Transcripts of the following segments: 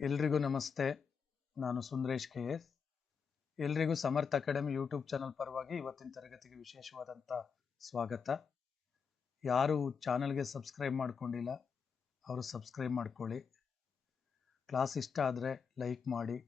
ಎಲ್ರಿಗೂ ನಮಸ್ತೆ. ನಾನು ಸುಂದರೇಶ್ ಕೆ ಎಸ್. ಎಲ್ರಿಗೂ ಸಮರ್ಥ ಅಕಾಡೆಮಿ ಯೂಟ್ಯೂಬ್ ಚಾನಲ್ ಪರವಾಗಿ ಇವತ್ತಿನ ತರಗತಿಗೆ ವಿಶೇಷವಾದಂಥ ಸ್ವಾಗತ. ಯಾರು ಚಾನಲ್ಗೆ ಸಬ್ಸ್ಕ್ರೈಬ್ ಮಾಡ್ಕೊಂಡಿಲ್ಲ, ಅವರು ಸಬ್ಸ್ಕ್ರೈಬ್ ಮಾಡ್ಕೊಳ್ಳಿ. ಕ್ಲಾಸ್ ಇಷ್ಟ ಆದರೆ ಲೈಕ್ ಮಾಡಿ,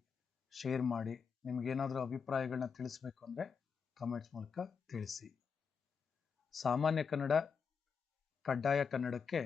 ಶೇರ್ ಮಾಡಿ, ನಿಮಗೇನಾದರೂ ಅಭಿಪ್ರಾಯಗಳನ್ನ ತಿಳಿಸ್ಬೇಕು ಅಂದರೆ ಕಮೆಂಟ್ಸ್ ಮೂಲಕ ತಿಳಿಸಿ. ಸಾಮಾನ್ಯ ಕನ್ನಡ, ಕಡ್ಡಾಯ ಕನ್ನಡಕ್ಕೆ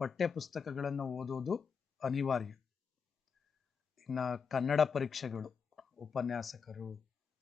ಪಠ್ಯ ಪುಸ್ತಕಗಳನ್ನು ಓದೋದು ಅನಿವಾರ್ಯ. ಇನ್ನು ಕನ್ನಡ ಪರೀಕ್ಷೆಗಳು, ಉಪನ್ಯಾಸಕರು,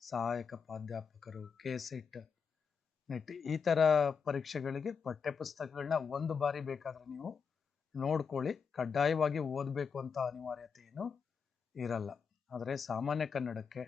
ಸಹಾಯಕ ಪ್ರಾಧ್ಯಾಪಕರು ಕೆ ಸೆಟ್ ನೆಟ್ ಈ ಥರ ಪರೀಕ್ಷೆಗಳಿಗೆ ಪಠ್ಯಪುಸ್ತಕಗಳನ್ನ ಒಂದು ಬಾರಿ ಬೇಕಾದರೆ ನೀವು ನೋಡ್ಕೊಳ್ಳಿ. ಕಡ್ಡಾಯವಾಗಿ ಓದಬೇಕು ಅಂತ ಅನಿವಾರ್ಯತೆ ಏನು ಇರಲ್ಲ. ಆದರೆ ಸಾಮಾನ್ಯ ಕನ್ನಡಕ್ಕೆ,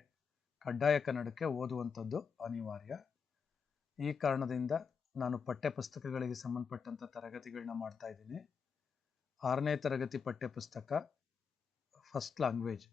ಕಡ್ಡಾಯ ಕನ್ನಡಕ್ಕೆ ಓದುವಂಥದ್ದು ಅನಿವಾರ್ಯ. ಈ ಕಾರಣದಿಂದ ನಾನು ಪಠ್ಯಪುಸ್ತಕಗಳಿಗೆ ಸಂಬಂಧಪಟ್ಟಂಥ ತರಗತಿಗಳನ್ನ ಮಾಡ್ತಾ ಇದ್ದೀನಿ. ಆರನೇ ತರಗತಿ ಪಠ್ಯ ಪುಸ್ತಕ ಫಸ್ಟ್ ಲ್ಯಾಂಗ್ವೇಜ್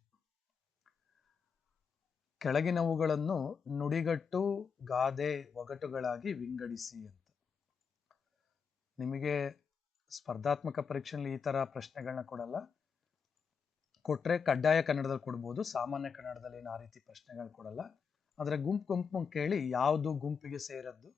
ಕೆಳಗಿನವುಗಳನ್ನು ನುಡಿಗಟ್ಟು, ಗಾದೆ, ಒಗಟುಗಳಾಗಿ ವಿಂಗಡಿಸಿ ಅಂತ. ನಿಮಗೆ ಸ್ಪರ್ಧಾತ್ಮಕ ಪರೀಕ್ಷೆಯಲ್ಲಿ ಈ ಥರ ಪ್ರಶ್ನೆಗಳನ್ನ ಕೊಡಲ್ಲ. ಕೊಟ್ಟರೆ ಕಡ್ಡಾಯ ಕನ್ನಡದಲ್ಲಿ ಕೊಡ್ಬೋದು, ಸಾಮಾನ್ಯ ಕನ್ನಡದಲ್ಲಿ ಏನು ಆ ರೀತಿ ಪ್ರಶ್ನೆಗಳು ಕೊಡಲ್ಲ. ಆದರೆ ಗುಂಪು ಗುಂಪು ಕೇಳಿ ಯಾವುದು ಗುಂಪಿಗೆ ಸೇರದ್ದು,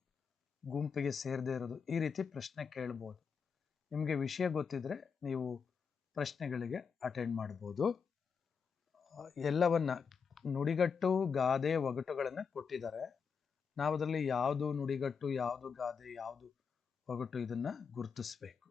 ಗುಂಪಿಗೆ ಸೇರದೇ ಇರೋದು ಈ ರೀತಿ ಪ್ರಶ್ನೆ ಕೇಳ್ಬೋದು. ನಿಮಗೆ ವಿಷಯ ಗೊತ್ತಿದ್ರೆ ನೀವು ಪ್ರಶ್ನೆಗಳಿಗೆ ಅಟೆಂಡ್ ಮಾಡ್ಬೋದು. ಎಲ್ಲವನ್ನ ನುಡಿಗಟ್ಟು, ಗಾದೆ, ಒಗಟುಗಳನ್ನು ಕೊಟ್ಟಿದ್ದಾರೆ. ನಾವು ಅದರಲ್ಲಿ ಯಾವುದು ನುಡಿಗಟ್ಟು, ಯಾವುದು ಗಾದೆ, ಯಾವುದು ಒಗಟು ಇದನ್ನ ಗುರುತಿಸ್ಬೇಕು.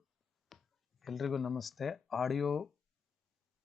ಎಲ್ರಿಗೂ ನಮಸ್ತೆ. ಆಡಿಯೋ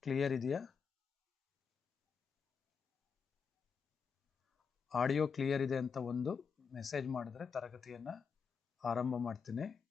ಕ್ಲಿಯರ್ ಇದೆಯಾ? ಆಡಿಯೋ ಕ್ಲಿಯರ್ ಇದೆ ಅಂತ ಒಂದು ಮೆಸೇಜ್ ಮಾಡಿದ್ರೆ ತರಗತಿಯನ್ನ ಆರಂಭ ಮಾಡ್ತೀನಿ.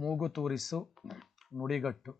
ಮೂಗು ತೂರಿಸು. ನುಡಿಗಟ್ಟು.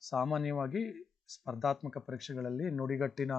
ಸಾಮಾನ್ಯವಾಗಿ ಸ್ಪರ್ಧಾತ್ಮಕ ಪರೀಕ್ಷೆಗಳಲ್ಲಿ ನುಡಿಗಟ್ಟಿನ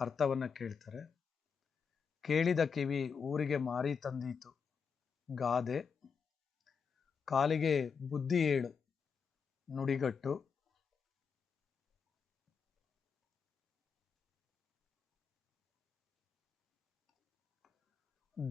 ಅರ್ಥವನ್ನು ಕೇಳ್ತಾರೆ. ಕೇಳಿದ ಕಿವಿ ಊರಿಗೆ ಮಾರಿ ತಂದೀತು. ಗಾದೆ. ಕಾಲಿಗೆ ಬುದ್ಧಿ ಏಳು. ನುಡಿಗಟ್ಟು.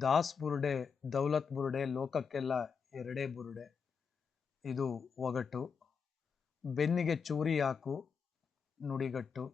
ದಾಸ್ ಬುರುಡೆ, ದೌಲತ್ ಬುರುಡೆ, ಲೋಕಕ್ಕೆಲ್ಲ ಎರಡೇ ಬುರುಡೆ. ಇದು ಒಗಟು. ಬೆನ್ನಿಗೆ ಚೂರಿ ಹಾಕು, ನುಡಿಗಟ್ಟು.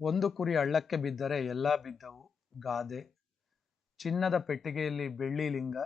ಒಂದು ಕುರಿ ಹಳ್ಳಕ್ಕೆ ಬಿದ್ದರೆ ಎಲ್ಲ ಬಿದ್ದವು, ಗಾದೆ. ಚಿನ್ನದ ಪೆಟ್ಟಿಗೆಯಲ್ಲಿ ಬೆಳ್ಳಿ ಲಿಂಗ,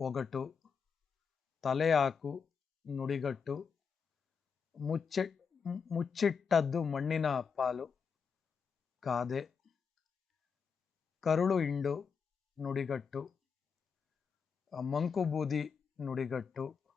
ಒಗಟು. ತಲೆ ಹಾಕು, ನುಡಿಗಟ್ಟು. ಮುಚ್ಚಿ, ಮುಚ್ಚಿಟ್ಟದ್ದು ಮಣ್ಣಿನ ಪಾಲು, ಗಾದೆ. ಕರುಳು ಹಿಂಡು, ನುಡಿಗಟ್ಟು. ಮಂಕು ಬೂದಿ ನುಡಿಗಟ್ಟು.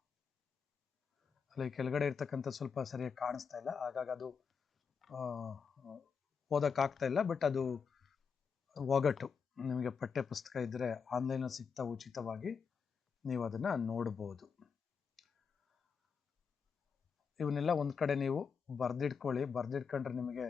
ಅಲ್ಲಿ ಕೆಳಗಡೆ ಇರ್ತಕ್ಕಂಥ ಸ್ವಲ್ಪ ಸರಿಯಾಗಿ ಕಾಣಿಸ್ತಾ ಇಲ್ಲ. ಹಾಗಾಗಿ ಅದು ಓದೋಕ್ಕಾಗ್ತಾ ಇಲ್ಲ, ಬಟ್ ಅದು ಒಗಟು. ನಿಮಗೆ ಪಠ್ಯ ಪುಸ್ತಕ ಇದ್ದರೆ ಆನ್ಲೈನಲ್ಲಿ ಸಿಗ್ತಾ ಉಚಿತವಾಗಿ ನೀವು ಅದನ್ನು ನೋಡ್ಬೋದು. ಇವನ್ನೆಲ್ಲ ಒಂದು ಕಡೆ ನೀವು ಬರೆದಿಟ್ಕೊಳ್ಳಿ. ಬರೆದಿಟ್ಕೊಂಡ್ರೆ ನಿಮಗೆ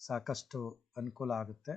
ಸಾಕಷ್ಟು ಅನುಕೂಲ ಆಗುತ್ತೆ.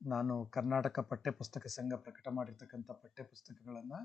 ನಾನು ಕರ್ನಾಟಕ ಪಠ್ಯಪುಸ್ತಕ ಸಂಘ ಪ್ರಕಟ ಮಾಡಿರ್ತಕ್ಕಂಥ ಪಠ್ಯಪುಸ್ತಕಗಳನ್ನು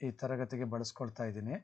ಈ ತರಗತಿಗೆ ಬಳಸ್ಕೊಳ್ತಾ ಇದ್ದೀನಿ.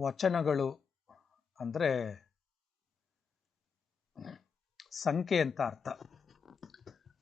ವಚನಗಳು ಅಂದರೆ ಸಂಖ್ಯೆ ಅಂತ ಅರ್ಥ.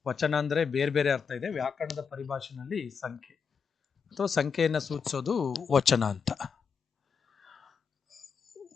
ವಚನ ಅಂದರೆ ಬೇರೆ ಬೇರೆ ಅರ್ಥ ಇದೆ. ವ್ಯಾಕರಣದ ಪರಿಭಾಷೆನಲ್ಲಿ ಸಂಖ್ಯೆ. ಅಥವಾ ಸಂಖ್ಯೆಯನ್ನು ಸೂಚಿಸೋದು ವಚನ ಅಂತ.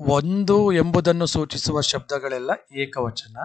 ಒಂದು ಎಂಬುದನ್ನು ಸೂಚಿಸುವ ಶಬ್ದಗಳೆಲ್ಲ ಏಕವಚನ.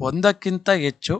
ಒಂದಕ್ಕಿಂತ ಹೆಚ್ಚು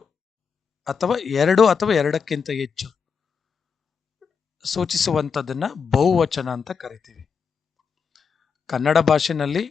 ಅಥವಾ ಎರಡು ಅಥವಾ ಎರಡಕ್ಕಿಂತ ಹೆಚ್ಚು ಸೂಚಿಸುವಂಥದ್ದನ್ನು ಬಹುವಚನ ಅಂತ ಕರಿತೀವಿ. ಕನ್ನಡ ಭಾಷೆನಲ್ಲಿ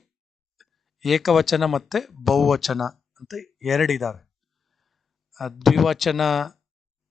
ಏಕವಚನ ಮತ್ತೆ ಬಹುವಚನ ಅಂತ ಎರಡಿದ್ದಾವೆ ದ್ವಿವಚನ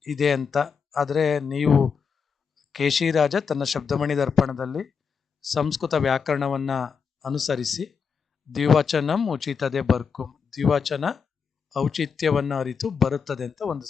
ಇದೆ ಅಂತ. ಆದರೆ ನೀವು ಕೇಶಿರಾಜ ತನ್ನ ಶಬ್ದಮಣಿ ದರ್ಪಣದಲ್ಲಿ ಸಂಸ್ಕೃತ ವ್ಯಾಕರಣವನ್ನು ಅನುಸರಿಸಿ ದ್ವಿವಚನಂ ಉಚಿತದೆ ಬರ್ಕು, ದ್ವಿವಚನ ಔಚಿತ್ಯವನ್ನು ಅರಿತು ಬರುತ್ತದೆ ಅಂತ ಒಂದು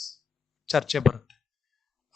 ಚರ್ಚೆ ಬರುತ್ತೆ.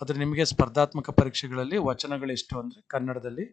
ಆದರೆ ನಿಮಗೆ ಸ್ಪರ್ಧಾತ್ಮಕ ಪರೀಕ್ಷೆಗಳಲ್ಲಿ ವಚನಗಳು ಎಷ್ಟು ಅಂದರೆ ಕನ್ನಡದಲ್ಲಿ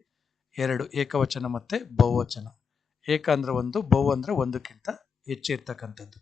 ಎರಡು ಏಕವಚನ ಮತ್ತೆ ಬಹುವಚನ. ಏಕ ಅಂದ್ರೆ ಒಂದು, ಬಹು ಅಂದರೆ ಒಂದಕ್ಕಿಂತ ಹೆಚ್ಚಿರ್ತಕ್ಕಂಥದ್ದು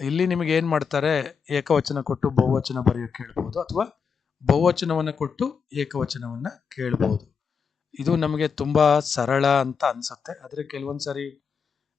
ಇಲ್ಲಿ ನಿಮಗೆ ಏನು ಮಾಡ್ತಾರೆ? ಏಕವಚನ ಕೊಟ್ಟು ಬಹುವಚನ ಬರೆಯೋಕೆ ಕೇಳ್ಬೋದು ಅಥವಾ ಬಹುವಚನವನ್ನು ಕೊಟ್ಟು ಏಕವಚನವನ್ನ ಕೇಳ್ಬೋದು. ಇದು ನಮಗೆ ತುಂಬಾ ಸರಳ ಅಂತ ಅನ್ಸುತ್ತೆ. ಆದರೆ ಕೆಲವೊಂದು ಸಾರಿ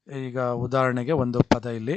ಈಗ ಉದಾಹರಣೆಗೆ ಒಂದು ಪದ ಇಲ್ಲಿ,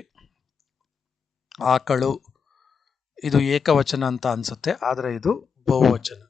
ಆಕಳು. ಇದು ಏಕವಚನ ಅಂತ ಅನ್ಸುತ್ತೆ. ಆದರೆ ಇದು ಬಹುವಚನ.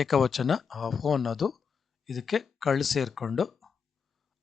ಏಕವಚನ ಅಹೋ ಅನ್ನೋದು ಇದಕ್ಕೆ ಕಳ್ಳು ಸೇರಿಕೊಂಡು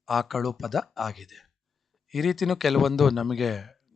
ಆಕಳು ಪದ ಆಗಿದೆ. ಈ ರೀತಿನೂ ಕೆಲವೊಂದು ನಮಗೆ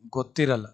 ಗೊತ್ತಿರಲ್ಲ.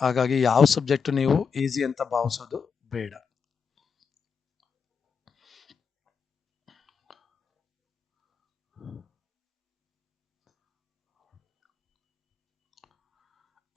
ಹಾಗಾಗಿ ಯಾವ ಸಬ್ಜೆಕ್ಟ್ ನೀವು ಈಸಿ ಅಂತ ಭಾವಿಸೋದು ಬೇಡ.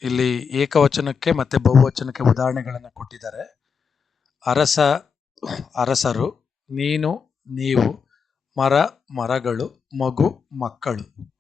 ಇಲ್ಲಿ ಏಕವಚನಕ್ಕೆ ಮತ್ತೆ ಬಹುವಚನಕ್ಕೆ ಉದಾಹರಣೆಗಳನ್ನು ಕೊಟ್ಟಿದ್ದಾರೆ. ಅರಸ ಅರಸರು, ನೀನು, ನೀವು, ಮರ, ಮರಗಳು, ಮಗು, ಮಕ್ಕಳು.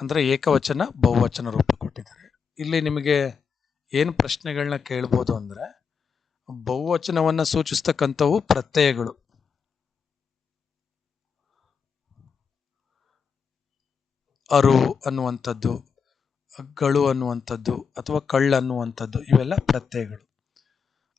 ಅಂದ್ರೆ ಏಕವಚನ, ಬಹುವಚನ ರೂಪ ಕೊಟ್ಟಿದ್ದಾರೆ. ಇಲ್ಲಿ ನಿಮಗೆ ಏನು ಪ್ರಶ್ನೆಗಳನ್ನ ಕೇಳ್ಬೋದು ಅಂದ್ರೆ, ಬಹುವಚನವನ್ನ ಸೂಚಿಸ್ತಕ್ಕಂಥವು ಪ್ರತ್ಯಯಗಳು. ಅರು ಅನ್ನುವಂಥದ್ದು, ಗಳು ಅನ್ನುವಂಥದ್ದು, ಅಥವಾ ಕಳ್ಳು ಅನ್ನುವಂಥದ್ದು, ಇವೆಲ್ಲ ಪ್ರತ್ಯಯಗಳು.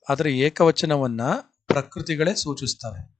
ಆದರೆ ಏಕವಚನವನ್ನ ಪ್ರಕೃತಿಗಳೇ ಸೂಚಿಸ್ತವೆ.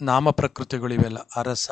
ನಾಮ ಪ್ರಕೃತಿಗಳು ಇವೆಲ್ಲ ಅರಸ,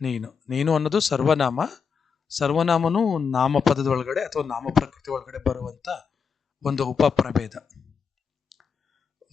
ನೀನು. ನೀನು ಅನ್ನೋದು ಸರ್ವನಾಮ. ಸರ್ವನಾಮನು ನಾಮಪದದ ಒಳಗಡೆ ಅಥವಾ ನಾಮ ಪ್ರಕೃತಿ ಒಳಗಡೆ ಬರುವಂತ ಒಂದು ಉಪಪ್ರಭೇದ.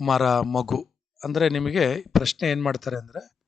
ಮರ, ಮಗು. ಅಂದ್ರೆ ನಿಮಗೆ ಪ್ರಶ್ನೆ ಏನ್ ಮಾಡ್ತಾರೆ ಅಂದ್ರೆ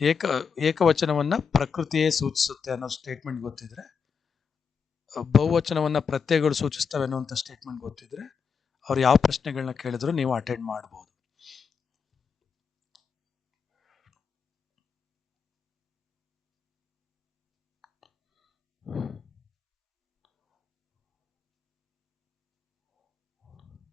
ಏಕ, ಏಕವಚನವನ್ನ ಪ್ರಕೃತಿಯೇ ಸೂಚಿಸುತ್ತೆ ಅನ್ನೋ ಸ್ಟೇಟ್ಮೆಂಟ್ ಗೊತ್ತಿದ್ರೆ ಬಹುವಚನವನ್ನ ಪ್ರತ್ಯಯಗಳು ಸೂಚಿಸ್ತವೆ ಅನ್ನುವಂಥ ಸ್ಟೇಟ್ಮೆಂಟ್ ಗೊತ್ತಿದ್ರೆ, ಅವ್ರು ಯಾವ ಪ್ರಶ್ನೆಗಳನ್ನ ಕೇಳಿದ್ರು ನೀವು ಅಟೆಂಡ್ ಮಾಡ್ಬೋದು.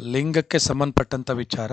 ಲಿಂಗಕ್ಕೆ ಸಂಬಂಧಪಟ್ಟಂಥ ವಿಚಾರ,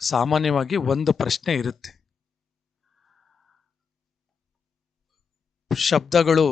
ಸಾಮಾನ್ಯವಾಗಿ ಒಂದು ಪ್ರಶ್ನೆ ಇರುತ್ತೆ. ಶಬ್ದಗಳು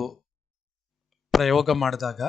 ಪ್ರಯೋಗ ಮಾಡಿದಾಗ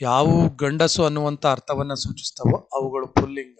ಯಾವು ಗಂಡಸು ಅನ್ನುವಂಥ ಅರ್ಥವನ್ನು ಸೂಚಿಸ್ತವೋ ಅವುಗಳು ಪುಲ್ಲಿಂಗ.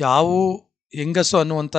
ಯಾವು ಹೆಂಗಸು ಅನ್ನುವಂಥ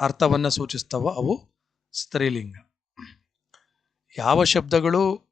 ಅರ್ಥವನ್ನು ಸೂಚಿಸ್ತವೋ ಅವು ಸ್ತ್ರೀಲಿಂಗ. ಯಾವ ಶಬ್ದಗಳು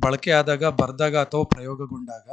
ಬಳಕೆಯಾದಾಗ ಬರೆದಾಗ ಅಥವಾ ಪ್ರಯೋಗಗೊಂಡಾಗ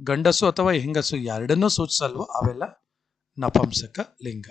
ಗಂಡಸು ಅಥವಾ ಹೆಂಗಸು ಎರಡನ್ನೂ ಸೂಚಿಸಲ್ವೋ ಅವೆಲ್ಲ ನಪಂಸಕ ಲಿಂಗ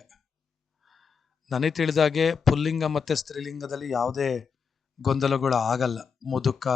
ನನಗೆ ತಿಳಿದಾಗೆ ಪುಲ್ಲಿಂಗ ಮತ್ತು ಸ್ತ್ರೀಲಿಂಗದಲ್ಲಿ ಯಾವುದೇ ಗೊಂದಲಗಳು ಆಗಲ್ಲ. ಮುದುಕ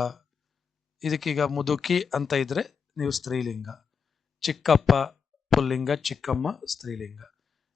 ಇದಕ್ಕೀಗ ಮುದುಕಿ ಅಂತ ಇದ್ರೆ ನೀವು ಸ್ತ್ರೀಲಿಂಗ. ಚಿಕ್ಕಪ್ಪ ಪುಲ್ಲಿಂಗ, ಚಿಕ್ಕಮ್ಮ ಸ್ತ್ರೀಲಿಂಗ.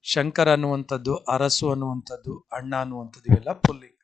ಶಂಕರ ಅನ್ನುವಂಥದ್ದು, ಅರಸು ಅನ್ನುವಂಥದ್ದು, ಅಣ್ಣ ಅನ್ನುವಂಥದ್ದು ಇವೆಲ್ಲ ಪುಲ್ಲಿಂಗ.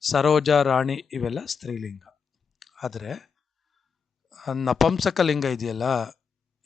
ಸರೋಜ, ರಾಣಿ ಇವೆಲ್ಲ ಸ್ತ್ರೀಲಿಂಗ. ಆದರೆ, ನಪಂಸಕ ಲಿಂಗ ಇದೆಯಲ್ಲ,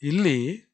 ಇಲ್ಲಿ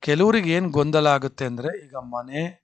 ಕೆಲವರಿಗೆ ಏನು ಗೊಂದಲ ಆಗುತ್ತೆ ಅಂದರೆ ಈಗ ಮನೆ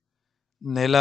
ನೆಲ,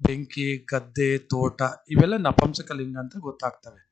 ಬೆಂಕಿ, ಗದ್ದೆ, ತೋಟ ಇವೆಲ್ಲ ನಪಂಸಕ ಲಿಂಗ ಅಂತ ಗೊತ್ತಾಗ್ತವೆ.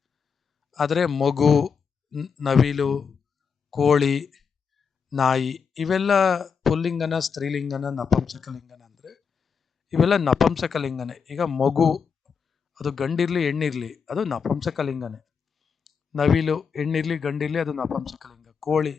ಆದರೆ ಮಗು ನವಿಲು, ಕೋಳಿ, ನಾಯಿ ಇವೆಲ್ಲ ಪುಲ್ಲಿಂಗನ, ಸ್ತ್ರೀಲಿಂಗನ, ನಪಂಸಕ ಲಿಂಗನ ಅಂದ್ರೆ ಇವೆಲ್ಲ ನಪಂಸಕ ಲಿಂಗನೇ. ಈಗ ಮಗು ಅದು ಗಂಡಿರಲಿ, ಹೆಣ್ಣಿರಲಿ ಅದು ನಪಂಸಕ ಲಿಂಗನೇ. ನವಿಲು, ಹೆಣ್ಣಿರಲಿ, ಗಂಡಿರಲಿ ಅದು ನಪಂಸಕ ಲಿಂಗ. ಕೋಳಿ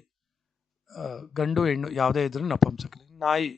ಗಂಡು, ಹೆಣ್ಣು ಯಾವುದೇ ಇದ್ರೂ ನಪಂಸಕ ಲಿಂಗ. ನಾಯಿ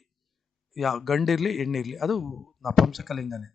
ಯಾ ಗಂಡಿರಲಿ, ಹೆಣ್ಣಿರಲಿ, ಅದು ನಪುಂಸಕಲಿಂಗನೇ.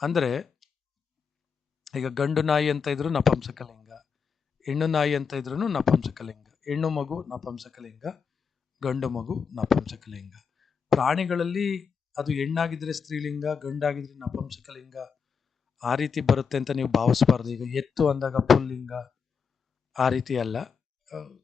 ಅಂದರೆ, ಈಗ ಗಂಡು ನಾಯಿ ಅಂತ ಇದ್ರು ನಪುಂಸಕಲಿಂಗ, ಹೆಣ್ಣು ನಾಯಿ ಅಂತ ಇದ್ರೂ ನಪುಂಸಕಲಿಂಗ, ಹೆಣ್ಣು ಮಗು ನಪಂಸಕಲಿಂಗ, ಗಂಡು ಮಗು ನಪಂಸಕಲಿಂಗ. ಪ್ರಾಣಿಗಳಲ್ಲಿ ಅದು ಹೆಣ್ಣಾಗಿದ್ರೆ ಸ್ತ್ರೀಲಿಂಗ, ಗಂಡಾಗಿದ್ರೆ ನಪುಂಸಕಲಿಂಗ, ಆ ರೀತಿ ಬರುತ್ತೆ ಅಂತ ನೀವು ಭಾವಿಸ್ಬಾರ್ದು. ಈಗ ಎತ್ತು ಅಂದಾಗ ಪುಲ್ಲಿಂಗ, ಆ ರೀತಿ ಅಲ್ಲ.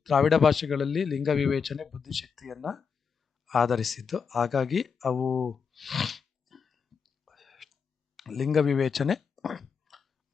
ದ್ರಾವಿಡ ಭಾಷೆಗಳಲ್ಲಿ ಲಿಂಗ ವಿವೇಚನೆ, ಬುದ್ಧಿಶಕ್ತಿಯನ್ನ ಆಧರಿಸಿದ್ದು. ಹಾಗಾಗಿ ಅವು ಲಿಂಗ ವಿವೇಚನೆ,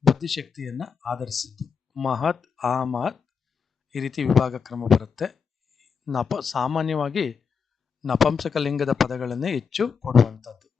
ಬುದ್ಧಿಶಕ್ತಿಯನ್ನು ಆಧರಿಸಿದ್ದು. ಮಹತ್ ಆ ಮಹತ್ ಈ ರೀತಿ ವಿಭಾಗ ಕ್ರಮ ಬರುತ್ತೆ. ನಪ, ಸಾಮಾನ್ಯವಾಗಿ ನಪಂಸಕ ಲಿಂಗದ ಪದಗಳನ್ನೇ ಹೆಚ್ಚು ಕೊಡುವಂಥದ್ದು.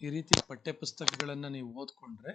ಈ ರೀತಿ ಪಠ್ಯಪುಸ್ತಕಗಳನ್ನು ನೀವು ಓದ್ಕೊಂಡ್ರೆ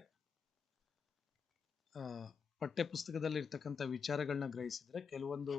ಪಠ್ಯಪುಸ್ತಕದಲ್ಲಿ ಇರ್ತಕ್ಕಂಥ ವಿಚಾರಗಳನ್ನ ಗ್ರಹಿಸಿದ್ರೆ ಕೆಲವೊಂದು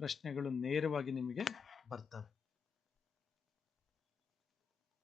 ಪ್ರಶ್ನೆಗಳು ನೇರವಾಗಿ ನಿಮಗೆ ಬರ್ತವೆ.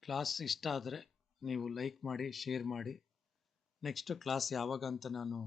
ಕ್ಲಾಸ್ ಇಷ್ಟ ಆದರೆ ನೀವು ಲೈಕ್ ಮಾಡಿ, ಶೇರ್ ಮಾಡಿ. ನೆಕ್ಸ್ಟ್ ಕ್ಲಾಸ್ ಯಾವಾಗ ಅಂತ ನಾನು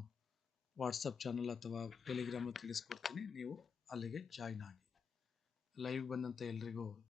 ವಾಟ್ಸಪ್ ಚಾನಲ್ ಅಥವಾ ಟೆಲಿಗ್ರಾಮಲ್ಲಿ ತಿಳಿಸ್ಕೊಡ್ತೀನಿ. ನೀವು ಅಲ್ಲಿಗೆ ಜಾಯ್ನ್ ಆಗಿ. ಲೈವ್ ಬಂದಂಥ ಎಲ್ರಿಗೂ